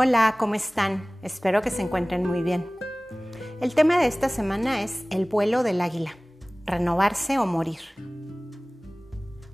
Hola, ¿cómo están? Espero que se encuentren muy bien. El tema de esta semana es el vuelo del águila, renovarse o morir.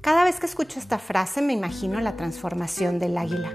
Cada vez que escucho esta frase me imagino la transformación del águila.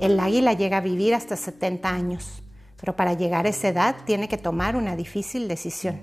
El águila llega a vivir hasta 70 años, pero para llegar a esa edad tiene que tomar una difícil decisión.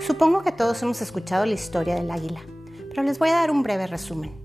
Supongo que todos hemos escuchado la historia del águila, pero les voy a dar un breve resumen.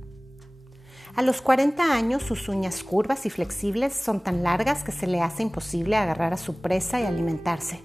A los 40 años sus uñas curvas y flexibles son tan largas que se le hace imposible agarrar a su presa y alimentarse.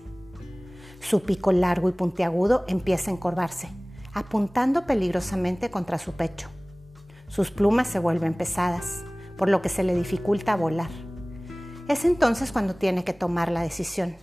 Su pico largo y puntiagudo empieza a encorvarse, apuntando peligrosamente contra su pecho. Sus plumas se vuelven pesadas, por lo que se le dificulta volar. Es entonces cuando tiene que tomar la decisión,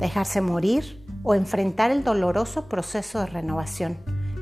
dejarse morir o enfrentar el doloroso proceso de renovación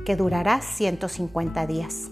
que durará 150 días.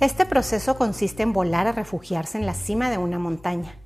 Este proceso consiste en volar a refugiarse en la cima de una montaña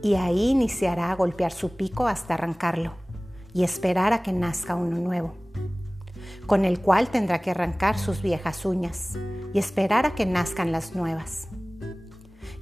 y ahí iniciará a golpear su pico hasta arrancarlo y esperar a que nazca uno nuevo, con el cual tendrá que arrancar sus viejas uñas y esperar a que nazcan las nuevas.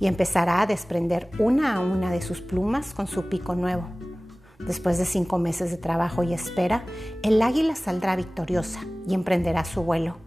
Y empezará a desprender una a una de sus plumas con su pico nuevo. Después de cinco meses de trabajo y espera, el águila saldrá victoriosa y emprenderá su vuelo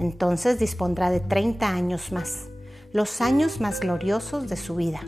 entonces dispondrá de 30 años más, los años más gloriosos de su vida.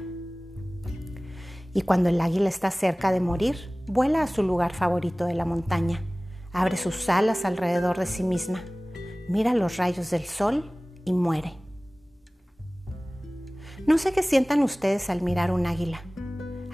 Y cuando el águila está cerca de morir, vuela a su lugar favorito de la montaña, abre sus alas alrededor de sí misma, mira los rayos del sol y muere. No sé qué sientan ustedes al mirar un águila.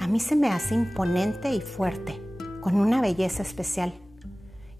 A mí se me hace imponente y fuerte, con una belleza especial,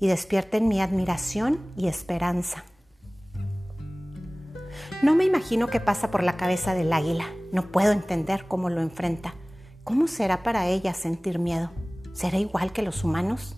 y despierta en mi admiración y esperanza. No me imagino qué pasa por la cabeza del águila. No puedo entender cómo lo enfrenta. ¿Cómo será para ella sentir miedo? ¿Será igual que los humanos?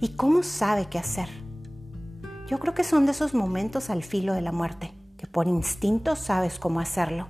¿Y cómo sabe qué hacer? Yo creo que son de esos momentos al filo de la muerte, que por instinto sabes cómo hacerlo.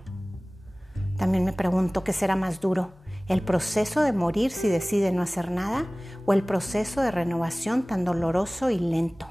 También me pregunto qué será más duro, el proceso de morir si decide no hacer nada o el proceso de renovación tan doloroso y lento.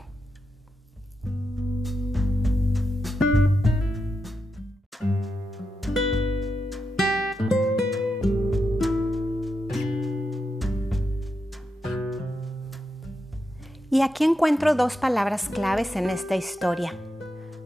Y aquí encuentro dos palabras claves en esta historia,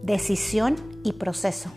decisión y proceso.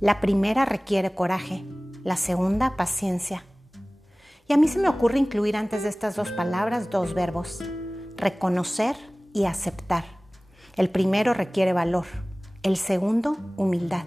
La primera requiere coraje, la segunda paciencia. Y a mí se me ocurre incluir antes de estas dos palabras dos verbos, reconocer y aceptar. El primero requiere valor, el segundo humildad.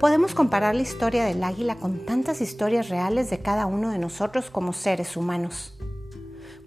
Podemos comparar la historia del águila con tantas historias reales de cada uno de nosotros como seres humanos.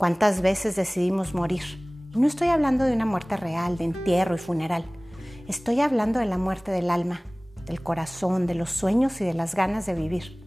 ¿Cuántas veces decidimos morir? Y no estoy hablando de una muerte real, de entierro y funeral. Estoy hablando de la muerte del alma, del corazón, de los sueños y de las ganas de vivir.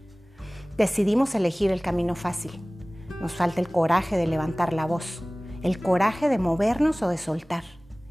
Decidimos elegir el camino fácil. Nos falta el coraje de levantar la voz, el coraje de movernos o de soltar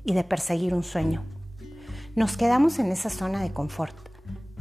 y de perseguir un sueño. Nos quedamos en esa zona de confort.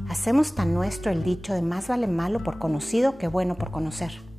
Hacemos tan nuestro el dicho de más vale malo por conocido que bueno por conocer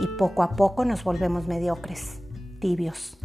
y poco a poco nos volvemos mediocres, tibios.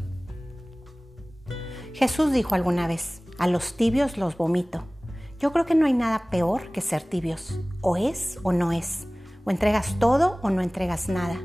Jesús dijo alguna vez, a los tibios los vomito. Yo creo que no hay nada peor que ser tibios. O es o no es. O entregas todo o no entregas nada.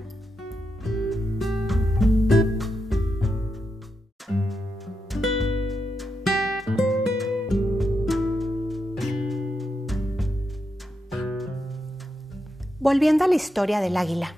Volviendo a la historia del águila.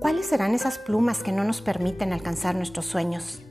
¿Cuáles serán esas plumas que no nos permiten alcanzar nuestros sueños?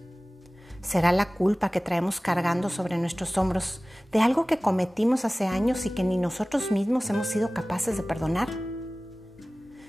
¿Será la culpa que traemos cargando sobre nuestros hombros de algo que cometimos hace años y que ni nosotros mismos hemos sido capaces de perdonar?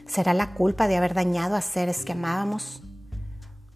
¿Será la culpa de haber dañado a seres que amábamos?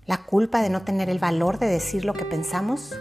¿La culpa de no tener el valor de decir lo que pensamos?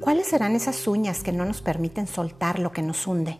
¿Cuáles serán esas uñas que no nos permiten soltar lo que nos hunde?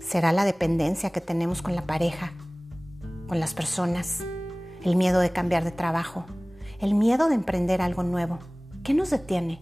¿Será la dependencia que tenemos con la pareja con las personas, el miedo de cambiar de trabajo, el miedo de emprender algo nuevo. ¿Qué nos detiene?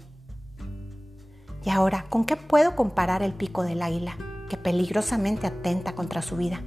Y ahora, ¿con qué puedo comparar el pico del águila que peligrosamente atenta contra su vida?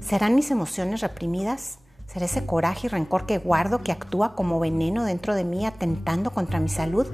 ¿Serán mis emociones reprimidas? ¿Será ese coraje y rencor que guardo que actúa como veneno dentro de mí atentando contra mi salud?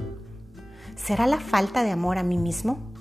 ¿Será la falta de amor a mí mismo?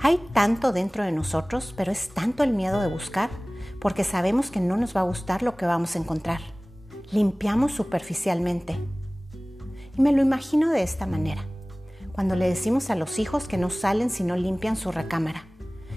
Hay tanto dentro de nosotros, pero es tanto el miedo de buscar, porque sabemos que no nos va a gustar lo que vamos a encontrar. Limpiamos superficialmente. Y me lo imagino de esta manera. Cuando le decimos a los hijos que no salen si no limpian su recámara,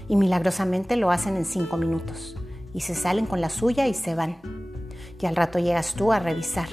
y milagrosamente lo hacen en cinco minutos, y se salen con la suya y se van. Y al rato llegas tú a revisar.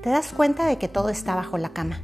Te das cuenta de que todo está bajo la cama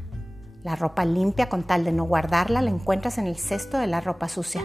la ropa limpia con tal de no guardarla la encuentras en el cesto de la ropa sucia.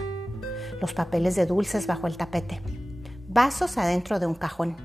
Los papeles de dulces bajo el tapete. Vasos adentro de un cajón.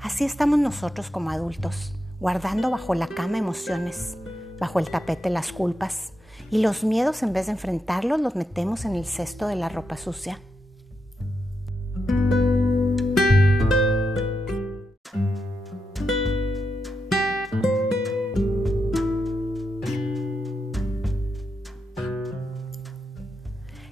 Así estamos nosotros como adultos, guardando bajo la cama emociones, bajo el tapete las culpas, y los miedos en vez de enfrentarlos los metemos en el cesto de la ropa sucia.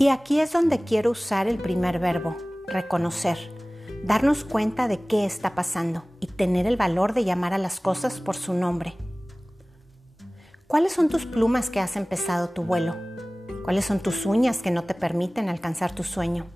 Y aquí es donde quiero usar el primer verbo, reconocer, darnos cuenta de qué está pasando y tener el valor de llamar a las cosas por su nombre. ¿Cuáles son tus plumas que has empezado tu vuelo? ¿Cuáles son tus uñas que no te permiten alcanzar tu sueño?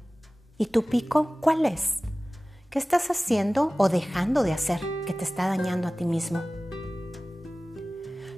¿Y tu pico cuál es? ¿Qué estás haciendo o dejando de hacer que te está dañando a ti mismo?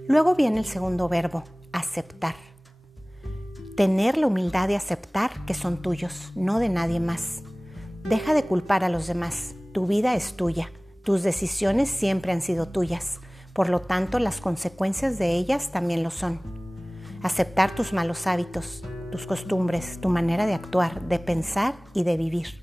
Luego viene el segundo verbo, aceptar. Tener la humildad de aceptar que son tuyos, no de nadie más. Deja de culpar a los demás. Tu vida es tuya. Tus decisiones siempre han sido tuyas. Por lo tanto, las consecuencias de ellas también lo son. Aceptar tus malos hábitos, tus costumbres, tu manera de actuar, de pensar y de vivir.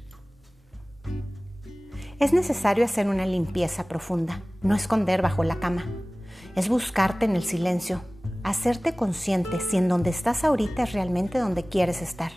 Es necesario hacer una limpieza profunda, no esconder bajo la cama. Es buscarte en el silencio, hacerte consciente si en donde estás ahorita es realmente donde quieres estar.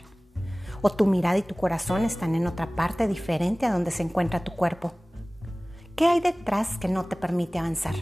O tu mirada y tu corazón están en otra parte diferente a donde se encuentra tu cuerpo. ¿Qué hay detrás que no te permite avanzar?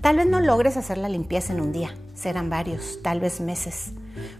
Tal vez no logres hacer la limpieza en un día, serán varios, tal vez meses,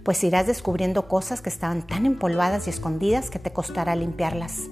pues irás descubriendo cosas que estaban tan empolvadas y escondidas que te costará limpiarlas.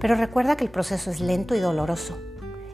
Pero recuerda que el proceso es lento y doloroso.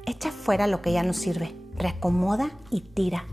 Echa fuera lo que ya no sirve, reacomoda y tira.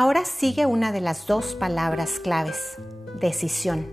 Ahora sigue una de las dos palabras claves, decisión.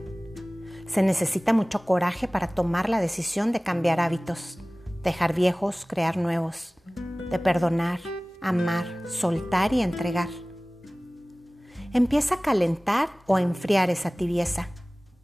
Se necesita mucho coraje para tomar la decisión de cambiar hábitos, dejar viejos, crear nuevos, de perdonar, amar, soltar y entregar. Empieza a calentar o a enfriar esa tibieza.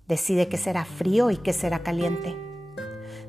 Decide qué será frío y qué será caliente.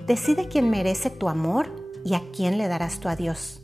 Decide quién merece tu amor y a quién le darás tu adiós.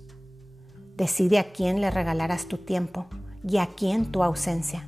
Decide a quién le regalarás tu tiempo y a quién tu ausencia.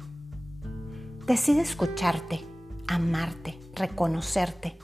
Decide escucharte, amarte, reconocerte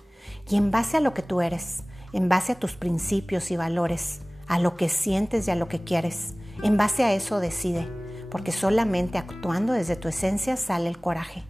y en base a lo que tú eres, en base a tus principios y valores, a lo que sientes y a lo que quieres, en base a eso decide, porque solamente actuando desde tu esencia sale el coraje.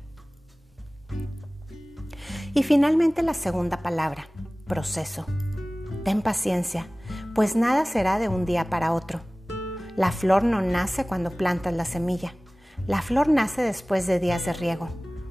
Y finalmente la segunda palabra, proceso. Ten paciencia, pues nada será de un día para otro. La flor no nace cuando plantas la semilla. La flor nace después de días de riego,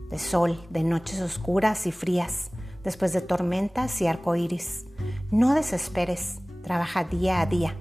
de sol, de noches oscuras y frías, después de tormentas y arcoíris. No desesperes, trabaja día a día,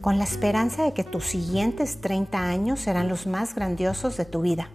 con la esperanza de que tus siguientes 30 años serán los más grandiosos de tu vida.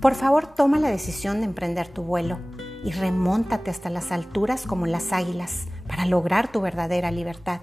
Por favor, toma la decisión de emprender tu vuelo y remóntate hasta las alturas como las águilas para lograr tu verdadera libertad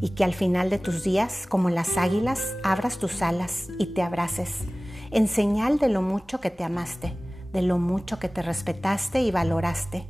y que al final de tus días, como las águilas, abras tus alas y te abraces, en señal de lo mucho que te amaste, de lo mucho que te respetaste y valoraste,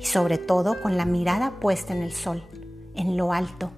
y sobre todo con la mirada puesta en el sol, en lo alto,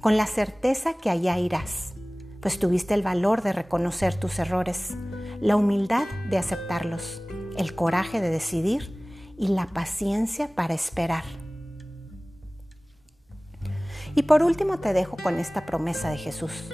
con la certeza que allá irás, pues tuviste el valor de reconocer tus errores, la humildad de aceptarlos, el coraje de decidir y la paciencia para esperar. Y por último te dejo con esta promesa de Jesús.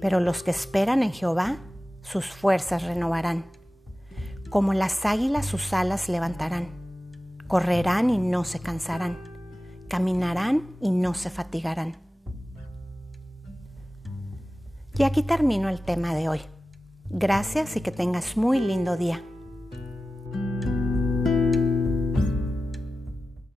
Pero los que esperan en Jehová, sus fuerzas renovarán. Como las águilas sus alas levantarán. Correrán y no se cansarán. Caminarán y no se fatigarán. Y aquí termino el tema de hoy. Gracias y que tengas muy lindo día.